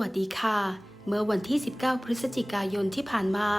วัสดีค่ะ เมื่อวันที่ 19 พฤศจิกายนที่ผ่านมา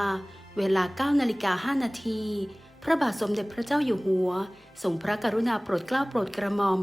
เวลา 9 นาฬิกา 5 นาที พระบาทสมเด็จพระเจ้าอยู่หัวทรงพระกรุณาโปรดเกล้าโปรดกระหม่อม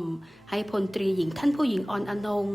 ให้พลตรีหญิงท่านผู้หญิงออนอนง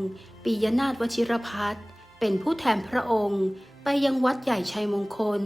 ปียนาถวชิรพัฒน์เป็นผู้แทนพระองค์ ไปยังวัดใหญ่ชัยมงคล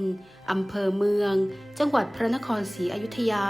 อำเภอเมือง จังหวัดพระนครศรีอยุธยา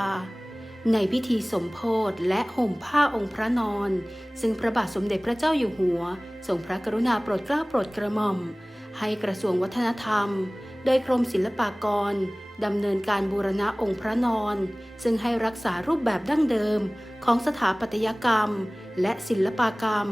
ในพิธีสมโพธและห่มผ้าองค์พระนอน ซึ่งพระบาทสมเด็จพระเจ้าอยู่หัวทรงพระกรุณาโปรดเกล้าโปรดกระหม่อม ให้กระทรวงวัฒนธรรม โดยกรมศิลปากรดำเนินการบูรณะองค์พระนอน ซึ่งให้รักษารูปแบบดั้งเดิมของสถาปัตยกรรม และศิลปากรรม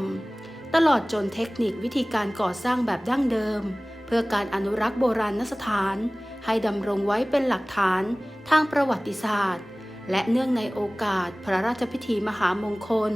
ตลอดจนเทคนิควิธีการก่อสร้างแบบดั้งเดิม เพื่อการอนุรักษ์โบราณสถาน ให้ดำรงไว้เป็นหลักฐานทางประวัติศาสตร์ และเนื่องในโอกาสพระราชพิธีมหามงคล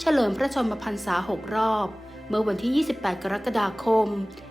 เฉลิมพระชนมพรรษา 6 รอบ เมื่อวันที่ 28 กรกฎาคม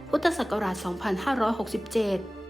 พุทธศักราช 2567